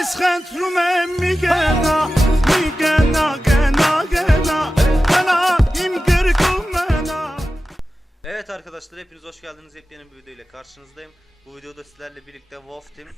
Eschentrum mi gena, mi gena, gena, gena Gena im Evet arkadaşlar hepiniz hoş geldiniz. Yepyeni bir video ile karşınızdayım. Bu videoda sizlerle birlikte Wolf Team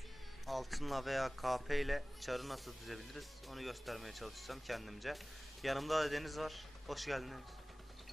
altınla veya KP ile çarı nasıl düzebiliriz onu göstermeye çalışacağım kendimce. Yanımda da Deniz var. Hoş geldiniz.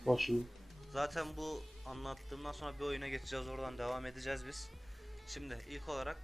Başım. Zaten bu anlattığımdan sonra bir oyuna geçeceğiz. Oradan devam edeceğiz biz. Şimdi ilk olarak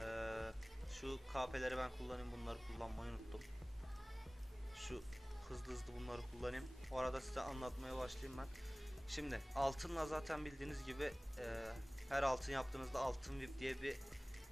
eee, şu KP'leri ben kullanayım. Bunları kullanmayı unuttum. Şu hızlı hızlı bunları kullanayım. O arada size anlatmaya başlayayım ben. Şimdi altınla zaten bildiğiniz gibi eee, her altın yaptığınızda altın VIP diye bir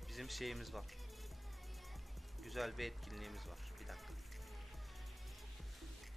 bizim şeyimiz var. Güzel bir etkinliğimiz var. Bir dakika.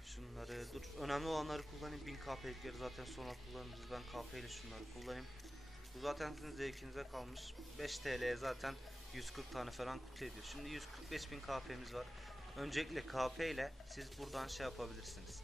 Şunları dur. Önemli olanları kullanayım. 1000 KP'likleri zaten sonra kullanırız. Ben KP ile şunları kullanayım. Bu zaten sizin zevkinize kalmış. 5 TL'ye zaten 140 tane falan kutu ediyor. Şimdi 145 bin KP'miz var. Öncelikle KP ile siz buradan şey yapabilirsiniz.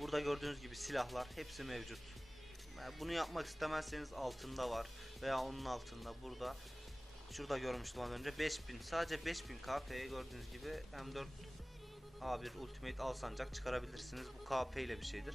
Burada gördüğünüz gibi silahlar hepsi mevcut. Bunu yapmak istemezseniz altında var veya onun altında burada şurada görmüştüm az önce 5000 sadece 5000 KP'ye gördüğünüz gibi M4 A1 Ultimate Alsancak çıkarabilirsiniz. Bu KP ile bir şeydir.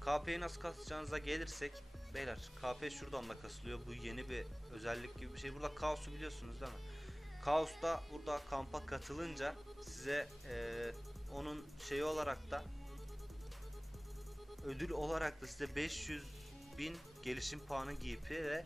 KP'yi nasıl kasacağınıza gelirsek beyler KP şuradan da kasılıyor. Bu yeni bir özellik gibi bir şey. Burada Kaos'u biliyorsunuz değil mi? Kaos'ta burada kampa katılınca size eee, onun şeyi olarak da ödül olarak da size 500 bin gelişim puanı GP ve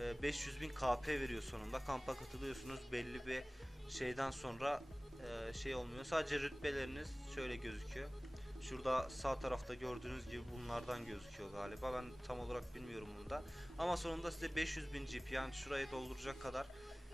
e, 500 bin KP veriyor sonunda. Kampa katılıyorsunuz belli bir şeyden sonra e, şey olmuyor. Sadece rütbeleriniz şöyle gözüküyor. Şurada sağ tarafta gördüğünüz gibi bunlardan gözüküyor galiba. Ben tam olarak bilmiyorum bunu da. Ama sonunda size 500 bin GP yani şurayı dolduracak kadar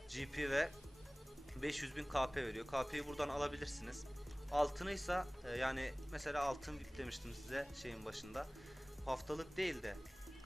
GP ve 500 bin KP veriyor. KP'yi buradan alabilirsiniz. Altınıysa e, yani mesela altın VIP demiştim size şeyin başında. Haftalık değil de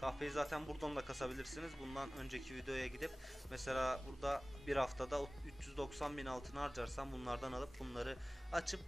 KP'yi zaten buradan da kasabilirsiniz. Bundan önceki videoya gidip mesela burada bir haftada 390 bin altın harcarsam bunlardan alıp bunları açıp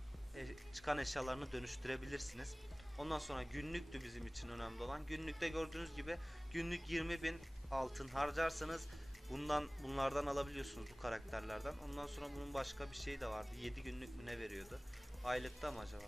çıkan eşyalarını dönüştürebilirsiniz. Ondan sonra günlüktü bizim için önemli olan. Günlükte gördüğünüz gibi günlük 20 bin altın harcarsanız bundan bunlardan alabiliyorsunuz bu karakterlerden. Ondan sonra bunun başka bir şeyi de vardı. 7 günlük mü ne veriyordu? Aylıkta mı acaba?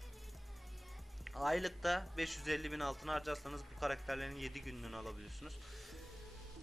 Aylıkta 550 bin altın harcarsanız bu karakterlerin 7 günlüğünü alabiliyorsunuz.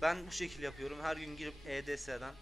Ben bu şekil yapıyorum. Her gün girip EDS'den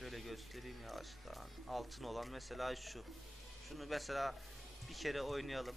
şöyle göstereyim yavaştan. Altın olan mesela şu. Şunu mesela bir kere oynayalım.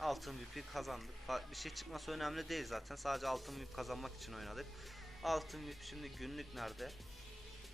Altın VIP'i kazandık. Bir şey çıkması önemli değil zaten. Sadece altın VIP kazanmak için oynadık. Altın VIP şimdi günlük nerede?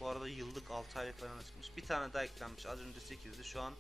Bu arada yıllık 6 aylık falan çıkmış. Bir tane daha eklenmiş. Az önce 8'di. Şu an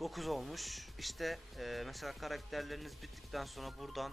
9 olmuş. İşte e, mesela karakterleriniz bittikten sonra buradan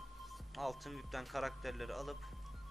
altın VIP'ten karakterleri alıp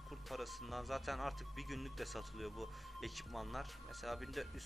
kurt parasından zaten artık bir günlük de satılıyor bu ekipmanlar. Mesela 1400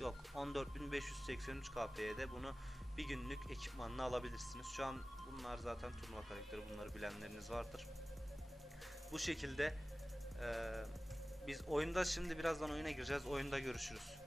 yok 14583 KP'ye bunu bir günlük ekipmanını alabilirsiniz. Şu an bunlar zaten turnuva karakteri. Bunları bilenleriniz vardır. Bu şekilde e, biz oyunda şimdi birazdan oyuna gireceğiz. Oyunda görüşürüz.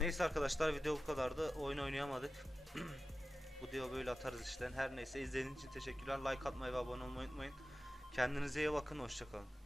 Neyse arkadaşlar video bu kadardı. Oyun oynayamadık. Bu video böyle atarız işte. Her neyse izlediğiniz için teşekkürler. Like atmayı ve abone olmayı unutmayın. Kendinize iyi bakın. Hoşçakalın.